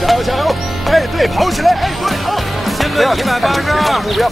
加油加油！哎，对，跑起来！哎，对，好。先在一百八十二，目标。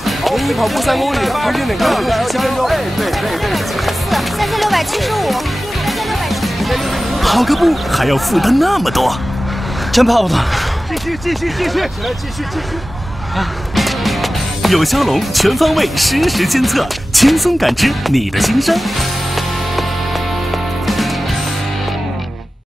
跑步三公里，平均每个小时七分。哎，对对对。七十四，三千六百七十五，三千六百七十五。跑个步还要负担那么多，真怕不动。继续继续继续，起来继续继续。啊！有骁龙全方位实时监测，轻松感知你的心声。